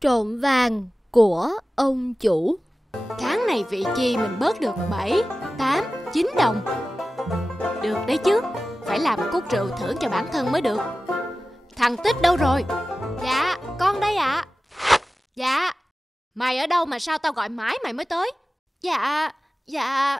trộm vàng của ông chủ. Tháng này vị chi mình bớt được 7, 8, 9 đồng. Được đấy chứ Phải làm cốc rượu thưởng cho bản thân mới được. Thằng Tích đâu rồi? Dạ con đây ạ. Dạ. Mày ở đâu mà sao tao gọi mãi mày mới tới? Dạ Dạ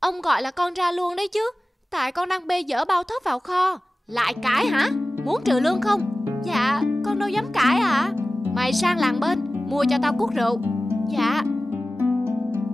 Ông gọi là con ra luôn đấy chứ. Tại con đang bê dỡ bao thóc vào kho. Lại cãi hả? Muốn trừ lương không? Dạ con đâu dám cãi à Mày sang làng bên, Mua cho tao cút rượu. Dạ.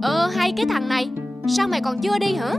Ờ hay cái thằng này. Sao mày còn chưa đi hả?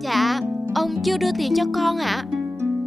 Dạ Ông chưa đưa tiền cho con ạ. À.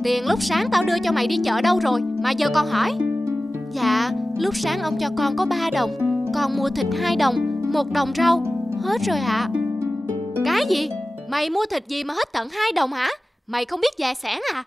Tiền lúc sáng tao đưa cho mày đi chợ đâu rồi, Mà giờ con hỏi. Dạ lúc sáng ông cho con có 3 đồng, Con mua thịt 2 đồng, một đồng rau. Hết rồi ạ. À. Cái gì? Mày mua thịt gì mà hết tận 2 đồng hả? Mày không biết già sản à?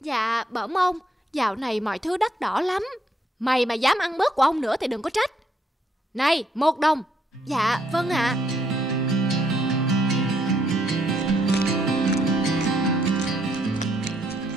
Dạ bẩm ông, Dạo này mọi thứ đắt đỏ lắm. Mày mà dám ăn bớt của ông nữa thì đừng có trách. Này, một đồng. Dạ vâng ạ. À.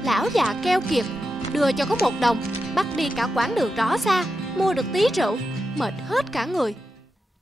Lão già keo kiệt, Đưa cho có một đồng, Bắt đi cả quãng đường rõ xa, Mua được tí rượu, Mệt hết cả người.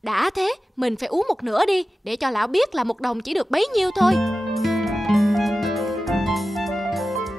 Đã thế, Mình phải uống một nửa đi, Để cho lão biết là một đồng chỉ được bấy nhiêu thôi.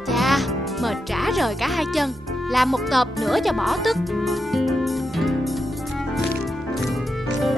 Chà, Mệt trả rời cả hai chân. Làm một tợp nữa cho bỏ tức.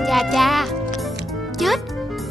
Chà chà Chết.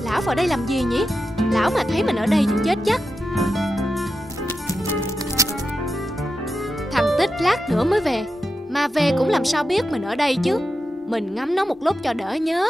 Lão vào đây làm gì nhỉ? Lão mà thấy mình ở đây thì chết chắc. Thằng Tích lát nữa mới về. Mà về cũng làm sao biết mình ở đây chứ? Mình ngắm nó một lúc cho đỡ nhớ.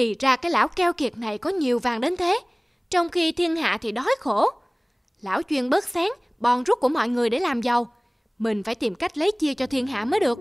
Thì ra cái lão keo kiệt này có nhiều vàng đến thế. Trong khi thiên hạ thì đói khổ. Lão chuyên bớt sáng, Bòn rút của mọi người để làm giàu. Mình phải tìm cách lấy chia cho thiên hạ mới được.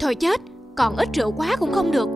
Thôi chết, Còn ít rượu quá cũng không được.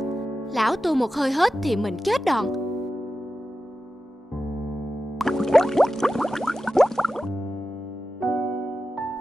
Lão tu một hơi hết thì mình chết đòn.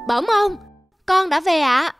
Bẩm ông, Con đã về ạ. À?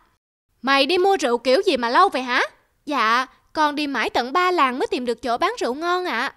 Mày đi mua rượu kiểu gì mà lâu vậy hả? Dạ con đi mãi tận ba làng mới tìm được chỗ bán rượu ngon ạ. À.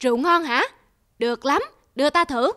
Rượu ngon hả? Được lắm, Đưa ta thử.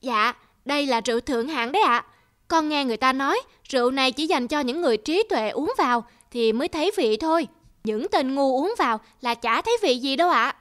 Dạ Đây là rượu thượng hạng đấy ạ. À. Con nghe người ta nói, Rượu này chỉ dành cho những người trí tuệ uống vào Thì mới thấy vị thôi. Những tên ngu uống vào là chả thấy vị gì đâu ạ. À.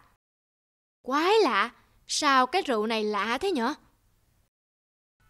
Quái lạ, Sao cái rượu này lạ thế nhở?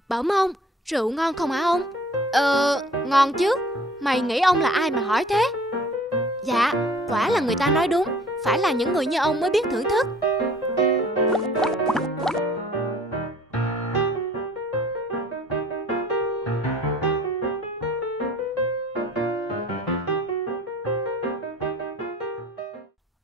Bẩm ông Rượu ngon không hả ông? Ờ ngon chứ. Mày nghĩ ông là ai mà hỏi thế? Dạ quả là người ta nói đúng. Phải là những người như ông mới biết thưởng thức.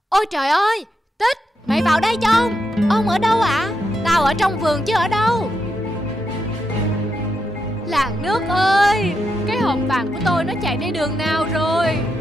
Ôi trời ơi! Tích, Mày vào đây cho ông. Ông ở đâu ạ? À? Tao ở trong vườn chứ ở đâu? Làng nước ơi! Cái hộp vàng của tôi nó chạy đi đường nào rồi?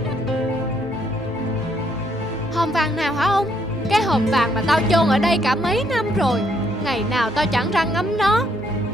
Hòm vàng nào hả ông? Cái hòm vàng mà tao chôn ở đây cả mấy năm rồi, Ngày nào tao chẳng ra ngắm nó.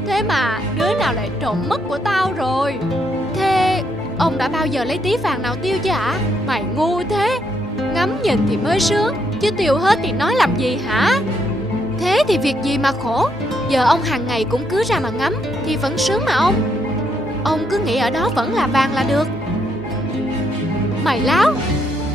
Thế mà đứa nào lại trộm mất của tao rồi? Thế ông đã bao giờ lấy tí vàng nào tiêu chưa ạ Mày ngu thế. Ngắm nhìn thì mới sướng, Chứ tiêu hết thì nói làm gì hả? Thế thì việc gì mà khổ? Giờ ông hàng ngày cũng cứ ra mà ngắm Thì vẫn sướng mà ông. Ông cứ nghĩ ở đó vẫn là vàng là được. Mày láo,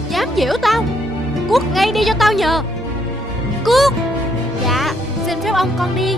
Dám giễu tao. Cút ngay đi cho tao nhờ. Cút Dạ xin phép ông con đi.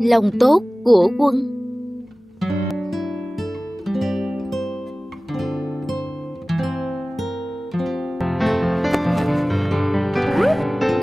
Lòng tốt của quân.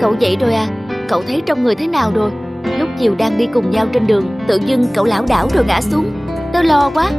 Cậu dậy rồi à? Cậu thấy trong người thế nào rồi? Lúc chiều đang đi cùng nhau trên đường, Tự dưng cậu lão đảo rồi ngã xuống. Tớ lo quá.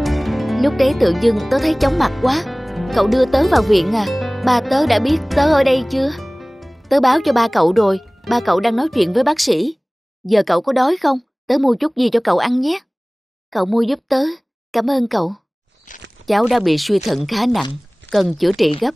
Lúc đấy tự dưng tớ thấy chóng mặt quá Cậu đưa tớ vào viện à Ba tớ đã biết tớ ở đây chưa Tớ báo cho ba cậu rồi Ba cậu đang nói chuyện với bác sĩ Giờ cậu có đói không? Tớ mua chút gì cho cậu ăn nhé. Cậu mua giúp tớ. Cảm ơn cậu. Cháu đã bị suy thận khá nặng, cần chữa trị gấp.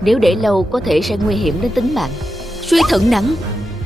Nếu để lâu có thể sẽ nguy hiểm đến tính mạng. Suy thận nặng?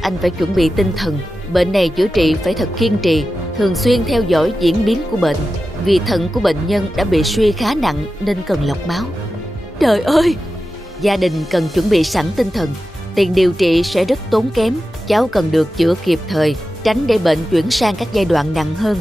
Anh phải chuẩn bị tinh thần. Bệnh này chữa trị phải thật kiên trì, thường xuyên theo dõi diễn biến của bệnh. Vì thận của bệnh nhân đã bị suy khá nặng nên cần lọc máu. Trời ơi! Gia đình cần chuẩn bị sẵn tinh thần. Tiền điều trị sẽ rất tốn kém. Cháu cần được chữa kịp thời, tránh để bệnh chuyển sang các giai đoạn nặng hơn.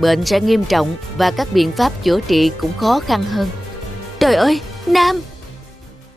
Bệnh sẽ nghiêm trọng và các biện pháp chữa trị cũng khó khăn hơn. Trời ơi, Nam!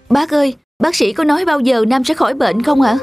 Bác ơi, bác sĩ có nói bao giờ Nam sẽ khỏi bệnh không hả?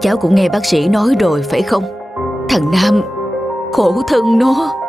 Cháu cũng nghe bác sĩ nói rồi phải không? Thằng Nam, khổ thân nó.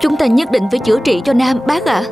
Chúng ta nhất định phải chữa trị cho Nam bác ạ. À?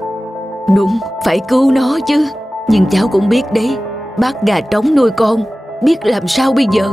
Đúng, phải cứu nó chứ. Nhưng cháu cũng biết đấy, bác gà trống nuôi con, biết làm sao bây giờ.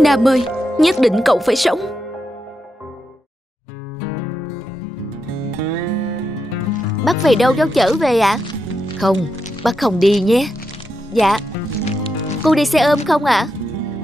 Nam ơi, nhất định cậu phải sống. Bác về đâu cháu chở về ạ? À? Không, bác không đi nhé. Dạ. Cô đi xe ôm không ạ? À?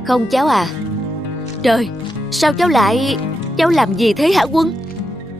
Không cháu à. Trời, sao cháu lại... Cháu làm gì thế hả Quân?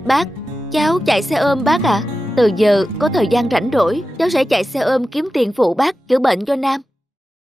Bác, cháu chạy xe ôm bác à? Từ giờ có thời gian rảnh rỗi, cháu sẽ chạy xe ôm kiếm tiền phụ bác chữa bệnh cho Nam.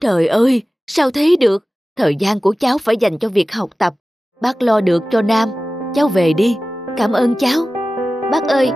Trời ơi, sao thế được? Thời gian của cháu phải dành cho việc học tập. Bác lo được cho Nam. Cháu về đi. Cảm ơn cháu. Bác ơi,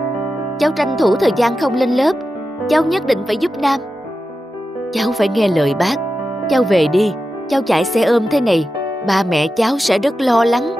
cháu tranh thủ thời gian không lên lớp. Cháu nhất định phải giúp Nam. Cháu phải nghe lời bác. Cháu về đi. Cháu chạy xe ôm thế này. Ba mẹ cháu sẽ rất lo lắng.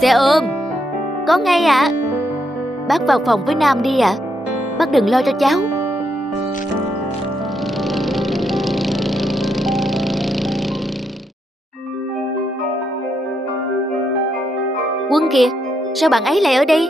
Xe ôm. Có ngay ạ. À? Bác vào phòng với Nam đi ạ. À. Bác đừng lo cho cháu. Quân kìa, sao bạn ấy lại ở đây?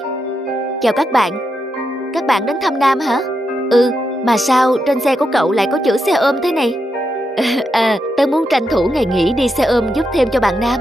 Chào các bạn. Các bạn đến thăm Nam hả? Ừ, mà sao trên xe của cậu lại có chữ xe ôm thế này? À, tớ muốn tranh thủ ngày nghỉ đi xe ôm giúp thêm cho bạn Nam.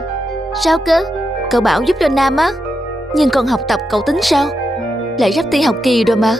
Sao cơ? Cậu bảo giúp cho Nam á. Nhưng còn học tập cậu tính sao? Lại sắp thi học kỳ rồi mà.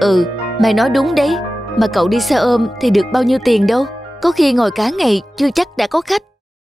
Ừ, mày nói đúng đấy. Mà cậu đi xe ôm thì được bao nhiêu tiền đâu. Có khi ngồi cả ngày chưa chắc đã có khách.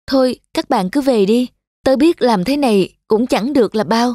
Thôi, các bạn cứ về đi. Tớ biết làm thế này cũng chẳng được là bao.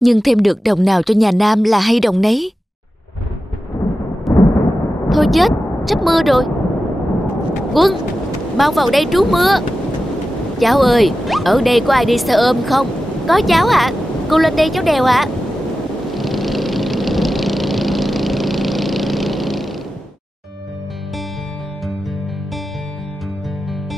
Nhưng thêm được đồng nào cho nhà Nam là hay đồng nấy. Thôi chết, sắp mưa rồi. Quân, mau vào đây trú mưa. Cháu ơi, ở đây có ai đi xe ôm không? Có cháu ạ, à. cô lên đây cháu đèo ạ. À.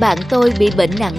Bạn tôi bị bệnh nặng,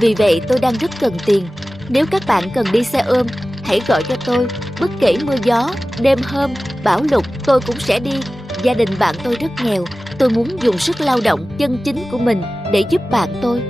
vì vậy tôi đang rất cần tiền. Nếu các bạn cần đi xe ôm, hãy gọi cho tôi. Bất kể mưa gió, đêm hôm, bão lụt, tôi cũng sẽ đi. Gia đình bạn tôi rất nghèo, tôi muốn dùng sức lao động chân chính của mình để giúp bạn tôi.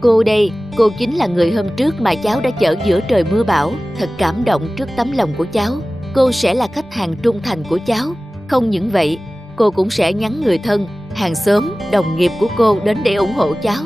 Cô đây, cô chính là người hôm trước mà cháu đã chở giữa trời mưa bão. Thật cảm động trước tấm lòng của cháu. Cô sẽ là khách hàng trung thành của cháu. Không những vậy, cô cũng sẽ nhắn người thân, hàng xóm, đồng nghiệp của cô đến để ủng hộ cháu.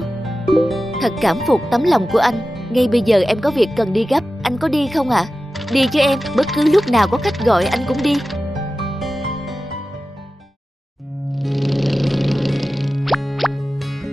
Thật cảm phục tấm lòng của anh. Ngay bây giờ em có việc cần đi gấp, anh có đi không ạ? À? Đi cho em, bất cứ lúc nào có khách gọi anh cũng đi.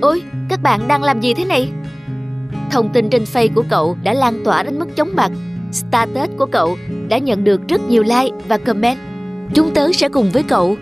Ôi, các bạn đang làm gì thế này? Thông tin trên face của cậu đã lan tỏa đến mức chóng mặt. Status của cậu đã nhận được rất nhiều like và comment. Chúng tớ sẽ cùng với cậu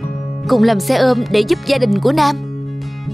cùng làm xe ôm để giúp gia đình của Nam.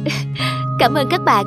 cảm ơn các bạn.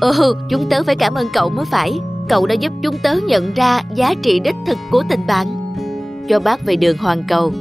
Ừ, chúng tớ phải cảm ơn cậu mới phải. Cậu đã giúp chúng tớ nhận ra giá trị đích thực của tình bạn. Cho bác về đường Hoàng Cầu.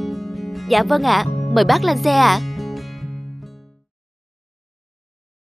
Dạ vâng ạ, à, mời bác lên xe ạ. À.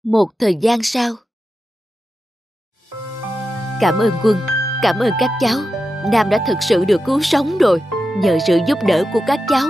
Một thời gian sau. Cảm ơn Quân, cảm ơn các cháu. Nam đã thực sự được cứu sống rồi. Nhờ sự giúp đỡ của các cháu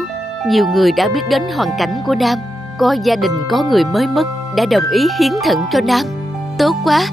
nhiều người đã biết đến hoàn cảnh của Nam. Có gia đình có người mới mất đã đồng ý hiến thận cho Nam. Tốt quá!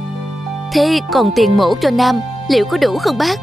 Thế còn tiền mổ cho Nam liệu có đủ không bác?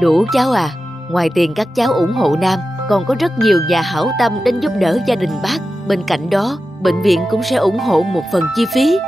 Đủ cháu à, ngoài tiền các cháu ủng hộ Nam, còn có rất nhiều nhà hảo tâm đến giúp đỡ gia đình bác. Bên cạnh đó, bệnh viện cũng sẽ ủng hộ một phần chi phí.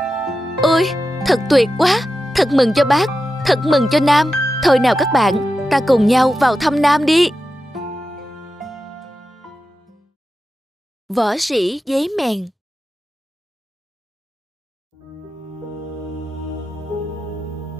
Ôi, thật tuyệt quá, thật mừng cho bác, thật mừng cho Nam. Thôi nào các bạn, ta cùng nhau vào thăm Nam đi. võ sĩ giấy mèn.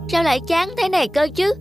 Sao lại chán thế này cơ chứ?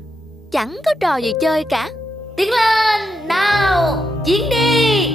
Chẳng có trò gì chơi cả. Tiến lên, nào! Chiến đi!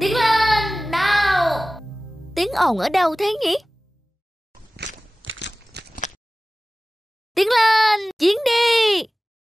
Tiến lên, nào! Tiếng ồn ở đâu thế nhỉ? Tiến lên, chiến đi!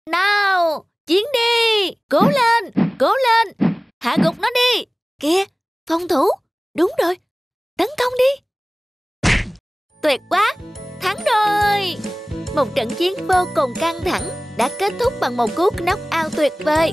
Nào! Chiến đi! Cố lên! Cố lên! Hạ gục nó đi! Kìa phong thủ! Đúng rồi, Tấn công đi. Tuyệt quá, Thắng rồi. Một trận chiến vô cùng căng thẳng Đã kết thúc bằng một cú knock out tuyệt vời.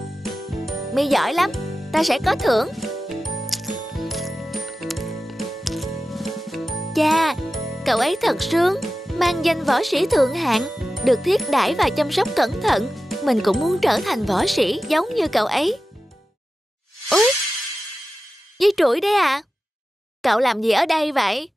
Mi giỏi lắm, Ta sẽ có thưởng. Cha, Cậu ấy thật sướng, Mang danh võ sĩ thượng hạng, Được thiết đãi và chăm sóc cẩn thận. Mình cũng muốn trở thành võ sĩ giống như cậu ấy. Úi Dây trụi đấy à? Cậu làm gì ở đây vậy?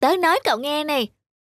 Tớ nói cậu nghe này.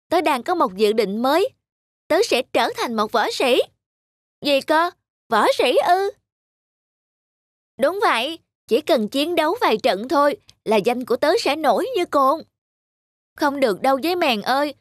Tớ đang có một dự định mới. Tớ sẽ trở thành một võ sĩ. Gì cơ? Võ sĩ ư? Đúng vậy. Chỉ cần chiến đấu vài trận thôi Là danh của tớ sẽ nổi như cồn. Không được đâu giấy mèn ơi.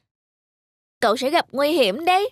Cậu sẽ gặp nguy hiểm đấy.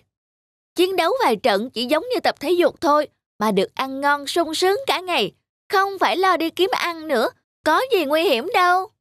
Chiến đấu vài trận chỉ giống như tập thể dục thôi Mà được ăn ngon sung sướng cả ngày. Không phải lo đi kiếm ăn nữa. Có gì nguy hiểm đâu.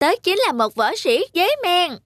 Tớ chính là một võ sĩ giấy men.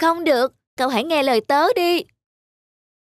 Không được, Cậu hãy nghe lời tớ đi.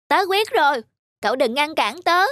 Tớ quyết rồi, Cậu đừng ngăn cản tớ.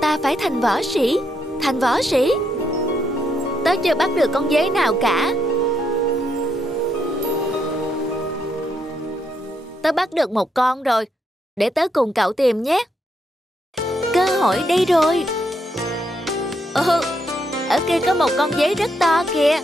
Ta phải thành võ sĩ, Thành võ sĩ. Tớ chưa bắt được con dế nào cả. Tớ bắt được một con rồi, Để tớ cùng cậu tìm nhé. Cơ hội đây rồi. Ồ, Ở kia có một con giấy rất to kìa.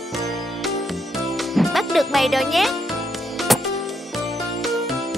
Bắt được mày rồi nhé.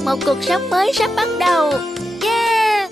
Một cuộc sống mới sắp bắt đầu. Yeah.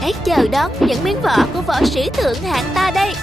Hãy chờ đón những miếng vỏ của võ sĩ thượng hạng ta đây.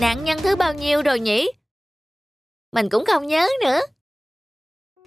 Nạn nhân thứ bao nhiêu rồi nhỉ? Mình cũng không nhớ nữa.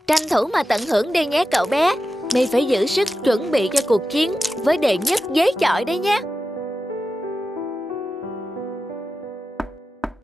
Tranh thủ mà tận hưởng đi nhé cậu bé. Mi phải giữ sức chuẩn bị cho cuộc chiến với đệ nhất giấy chọi đấy nhé.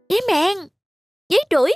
Giấy mèn Giấy trũi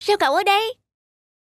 Sao cậu ở đây?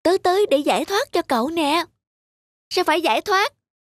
Tớ tới để giải thoát cho cậu nè. Sao phải giải thoát?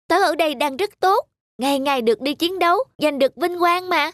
Tớ ở đây đang rất tốt, Ngày ngày được đi chiến đấu, Giành được vinh quang mà.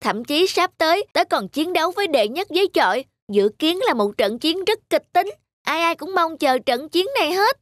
Thậm chí sắp tới tớ còn chiến đấu với đệ nhất giấy chọi, Dự kiến là một trận chiến rất kịch tính. Ai ai cũng mong chờ trận chiến này hết.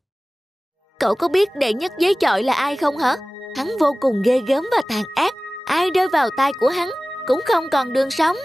Cậu có biết đệ nhất giấy chọi là ai không hả? Hắn vô cùng ghê gớm và tàn ác. Ai rơi vào tay của hắn Cũng không còn đường sống.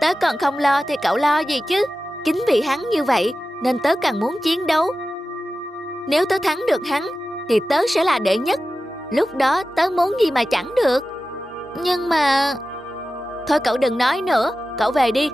Tớ còn không lo thì cậu lo gì chứ? Chính vì hắn như vậy Nên tớ càng muốn chiến đấu. Nếu tớ thắng được hắn Thì tớ sẽ là đệ nhất. Lúc đó tớ muốn gì mà chẳng được. Nhưng mà Thôi cậu đừng nói nữa, Cậu về đi.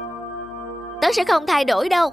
Tớ sẽ không thay đổi đâu.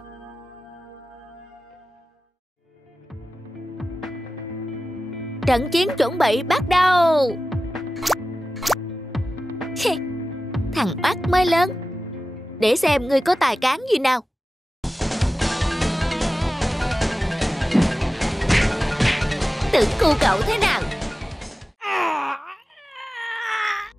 Trận chiến chuẩn bị bắt đầu. Thằng oát mới lớn. Để xem ngươi có tài cán gì nào. Tưởng cu cậu thế nào?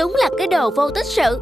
Đúng là cái đồ vô tích sự.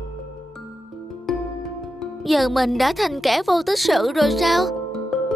Giờ mình đã thành kẻ vô tích sự rồi sao?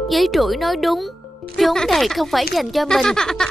Giấy trụi nói đúng. Chốn này không phải dành cho mình.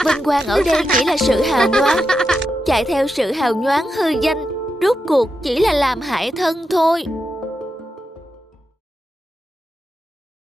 Vinh quang ở đây chỉ là sự hào nhoáng. Chạy theo sự hào nhoáng hư danh Rốt cuộc chỉ là làm hại thân thôi.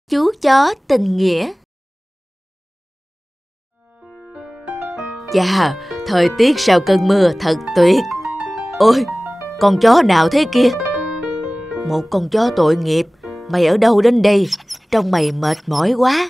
Chú chó tình nghĩa. Chà, thời tiết sau cơn mưa thật tuyệt Ôi, con chó nào thế kia? Một con chó tội nghiệp Mày ở đâu đến đây? Trông mày mệt mỏi quá.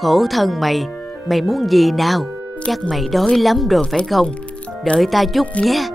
Khổ thân mày Mày muốn gì nào? Chắc mày đói lắm rồi phải không? Đợi ta chút nhé.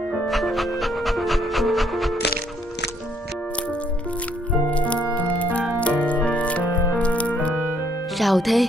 Sao thế?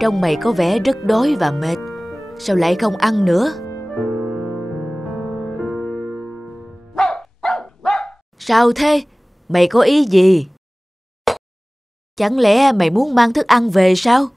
Trông mày có vẻ rất đói và mệt. Sao lại không ăn nữa? Sao thế Mày có ý gì Chẳng lẽ mày muốn mang thức ăn về sao?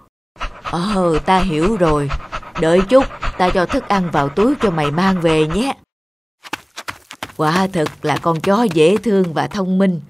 Ờ, ta hiểu rồi. Đợi chút, ta cho thức ăn vào túi cho mày mang về nhé. Quả thật là con chó dễ thương và thông minh.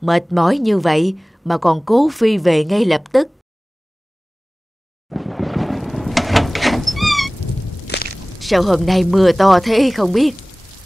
Mệt mỏi như vậy mà còn cố phi về ngay lập tức. Sao hôm nay mưa to thế không biết?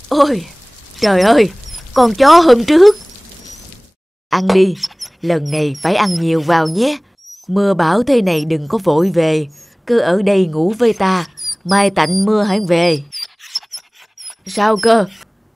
Ôi, trời ơi, con chó hôm trước. Ăn đi, lần này phải ăn nhiều vào nhé. Mưa bão thế này đừng có vội về, cứ ở đây ngủ với ta, mai tạnh mưa hãy về. Sao cơ?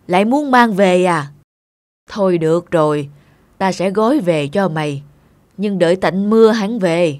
Lại muốn mang về à? Thôi được rồi, ta sẽ gói về cho mày. Nhưng đợi tạnh mưa hắn về.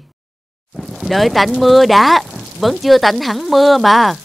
Đợi tạnh mưa đã, vẫn chưa tạnh hẳn mưa mà.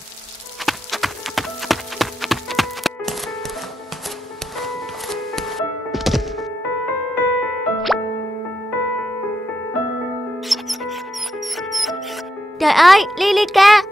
Trời ơi, Lilica,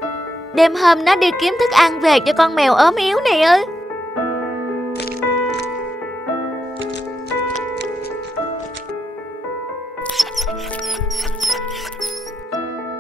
đêm hôm nó đi kiếm thức ăn về cho con mèo ốm yếu này ư.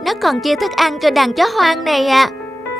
Nó còn chia thức ăn cho đàn chó hoang này à.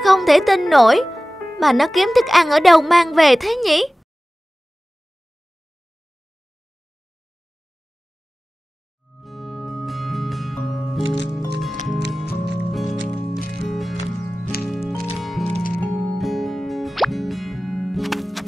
Không thể tin nổi. Mà nó kiếm thức ăn ở đâu mang về thế nhỉ?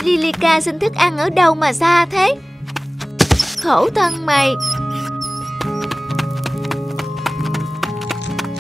Lilica xin thức ăn ở đâu mà xa thế? Khổ thân mày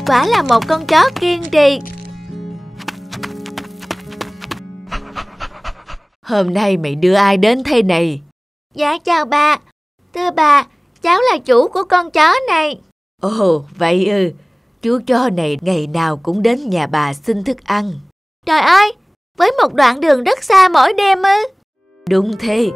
Quả là một con chó kiên trì Hôm nay mày đưa ai đến thế này? Dạ chào bà Thưa bà, cháu là chủ của con chó này Ồ, vậy ư. Chú chó này ngày nào cũng đến nhà bà xin thức ăn. Trời ơi, với một đoạn đường rất xa mỗi đêm ư Đúng thế,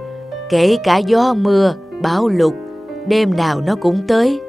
kể cả gió mưa, bão lụt, đêm nào nó cũng tới.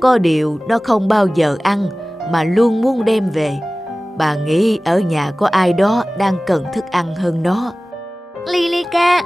Có điều nó không bao giờ ăn mà luôn muốn đem về. Bà nghĩ ở nhà có ai đó đang cần thức ăn hơn nó. Lilica,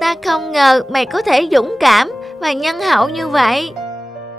ta không ngờ mày có thể dũng cảm và nhân hậu như vậy.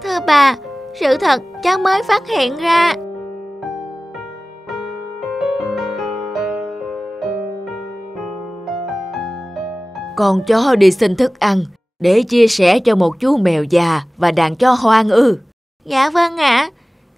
Thưa bà, sự thật cháu mới phát hiện ra. Con chó đi xin thức ăn để chia sẻ cho một chú mèo già và đàn chó hoang ư. Dạ vâng ạ.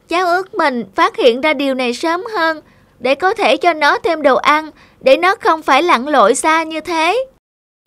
Cháu ước mình phát hiện ra điều này sớm hơn để có thể cho nó thêm đồ ăn để nó không phải lặn lội xa như thế.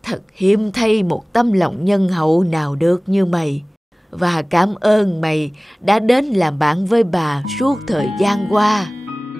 Thật hiếm thay một tâm lòng nhân hậu nào được như mày. Và cảm ơn mày đã đến làm bạn với bà suốt thời gian qua.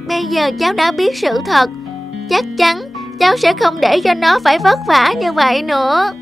Bây giờ cháu đã biết sự thật. Chắc chắn cháu sẽ không để cho nó phải vất vả như vậy nữa.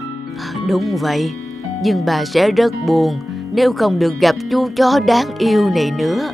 Đúng vậy, nhưng bà sẽ rất buồn nếu không được gặp chú chó đáng yêu này nữa.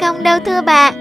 Không đâu thưa bà,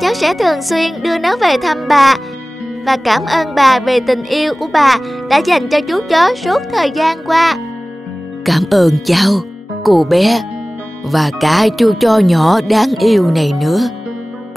cháu sẽ thường xuyên đưa nó về thăm bà và cảm ơn bà về tình yêu của bà đã dành cho chú chó suốt thời gian qua. Cảm ơn cháu, cô bé và cả chú chó nhỏ đáng yêu này nữa.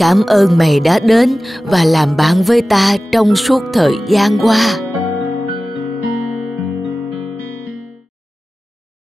Cảm ơn mày đã đến và làm bạn với ta trong suốt thời gian qua.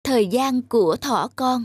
Thời gian của thỏ con.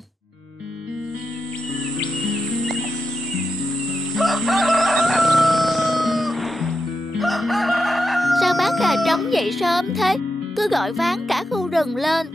Sao bác gà trống dậy sớm thế? Cứ gọi ván cả khu rừng lên.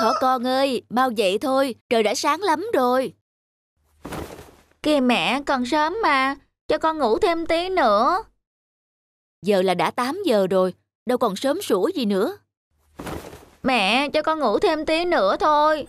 Thỏ con ơi, Mau dậy thôi, Trời đã sáng lắm rồi. Kìa mẹ còn sớm mà Cho con ngủ thêm tí nữa Giờ là đã 8 giờ rồi Đâu còn sớm sủa gì nữa Mẹ cho con ngủ thêm tí nữa thôi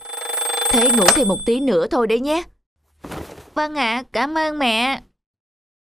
Thế ngủ thêm một tí nữa thôi đấy nhé. Vâng ạ à, cảm ơn mẹ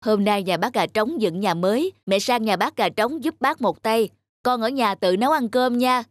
Hôm nay nhà bác gà trống dựng nhà mới, mẹ sang nhà bác gà trống giúp bác một tay. Con ở nhà tự nấu ăn cơm nha.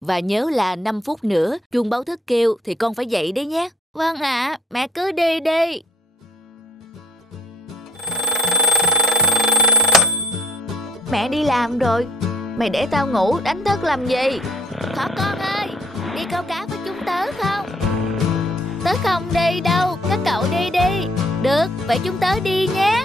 Và nhớ là 5 phút nữa, chuông báo thức kêu thì con phải dậy đấy nhé. Vâng ạ, à, mẹ cứ đi đi. Mẹ đi làm rồi, mày để tao ngủ đánh thức làm gì? Thỏ con ơi, đi câu cá với chúng tớ không? Tớ không đi đâu, các cậu đi đi. Được, vậy chúng tớ đi nhé.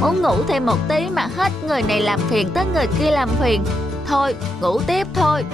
Muốn ngủ thêm một tí mà hết người này làm phiền tới người kia làm phiền Thôi ngủ tiếp thôi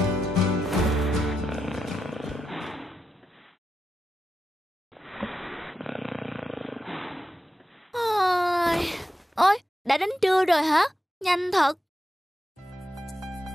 đã đến trưa rồi hả? Nhanh thật.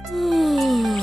Hmm.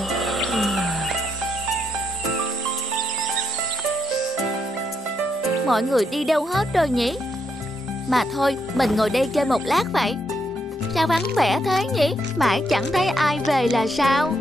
Mọi người đi đâu hết rồi nhỉ? Mà thôi, mình ngồi đây chơi một lát vậy. Sao vắng vẻ thế nhỉ? Mãi chẳng thấy ai về là sao?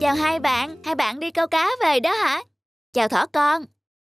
Chào hai bạn, hai bạn đi câu cá về đó hả? Chào thỏ con,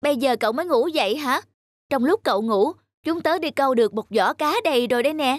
bây giờ cậu mới ngủ dậy hả? Trong lúc cậu ngủ, chúng tớ đi câu được một giỏ cá đầy rồi đây nè.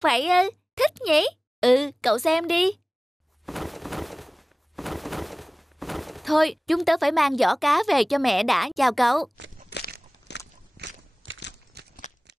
phải ư, thích nhỉ? Ừ, cậu xem đi. Thôi, chúng tớ phải mang giỏ cá về cho mẹ đã, chào cậu.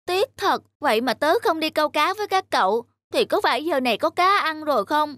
Tiếc thật, vậy mà tớ không đi câu cá với các cậu, thì có phải giờ này có cá ăn rồi không?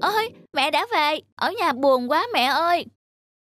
Ôi, mẹ đã về, ở nhà buồn quá mẹ ơi.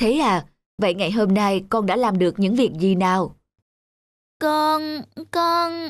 Thế à, vậy ngày hôm nay con đã làm được những việc gì nào? Con, con...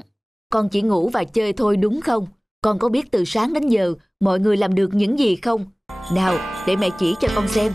Con chỉ ngủ và chơi thôi đúng không? Con có biết từ sáng đến giờ mọi người làm được những gì không? Nào, để mẹ chỉ cho con xem.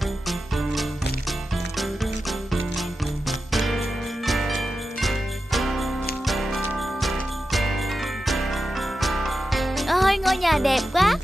Ôi, ngôi nhà đẹp quá.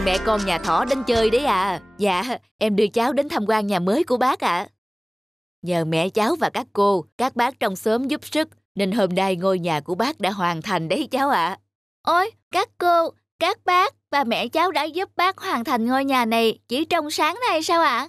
Hai mẹ con nhà thỏ đến chơi đấy à. Dạ, em đưa cháu đến tham quan nhà mới của bác ạ. À. Nhờ mẹ cháu và các cô, các bác trong xóm giúp sức nên hôm nay ngôi nhà của bác đã hoàn thành đấy cháu ạ. À. Ôi, các cô, các bác và mẹ cháu đã giúp bác hoàn thành ngôi nhà này chỉ trong sáng nay sao ạ? À?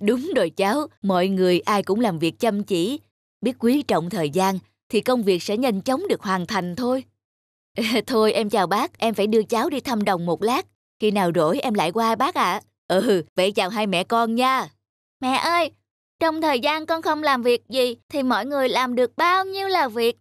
Đúng rồi cháu, mọi người ai cũng làm việc chăm chỉ, biết quý trọng thời gian thì công việc sẽ nhanh chóng được hoàn thành thôi. thôi em chào bác, em phải đưa cháu đi thăm đồng một lát. Khi nào rỗi em lại qua bác ạ. À. Ừ, vậy chào hai mẹ con nha. Mẹ ơi, trong thời gian con không làm việc gì thì mọi người làm được bao nhiêu là việc.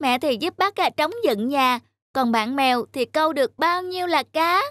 Mẹ thì giúp bác gà trống dựng nhà, còn bạn mèo thì câu được bao nhiêu là cá.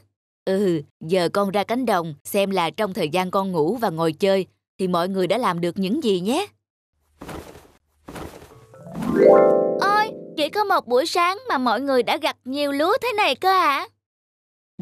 Ừ, giờ con ra cánh đồng xem là trong thời gian con ngủ và ngồi chơi thì mọi người đã làm được những gì nhé. Ôi, chỉ có một buổi sáng mà mọi người đã gặt nhiều lúa thế này cơ hả? À?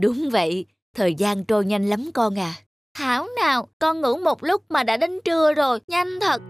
Đúng vậy, thời gian trôi nhanh lắm con à. Thảo nào, con ngủ một lúc mà đã đến trưa rồi, nhanh thật.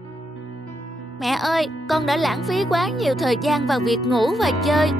Mẹ ơi, con đã lãng phí quá nhiều thời gian vào việc ngủ và chơi.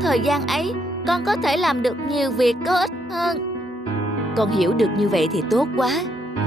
Thời gian ấy, con có thể làm được nhiều việc có ích hơn. Con hiểu được như vậy thì tốt quá.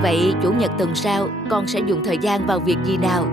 Vậy chủ nhật tuần sau, con sẽ dùng thời gian vào việc gì nào?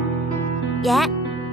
Dạ,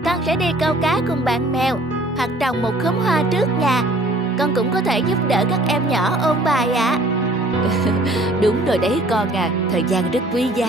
con sẽ đi câu cá cùng bạn mèo, hoặc trồng một khóm hoa trước nhà. Con cũng có thể giúp đỡ các em nhỏ ôn bài ạ. À. Đúng rồi đấy con à, thời gian rất quý giá.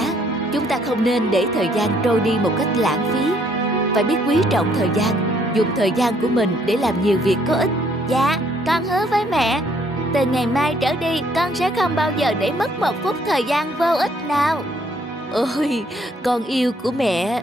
Chúng ta không nên để thời gian trôi đi một cách lãng phí. Phải biết quý trọng thời gian, dùng thời gian của mình để làm nhiều việc có ích. Dạ, con hứa với mẹ. Từ ngày mai trở đi, con sẽ không bao giờ để mất một phút thời gian vô ích nào. Ôi, con yêu của mẹ.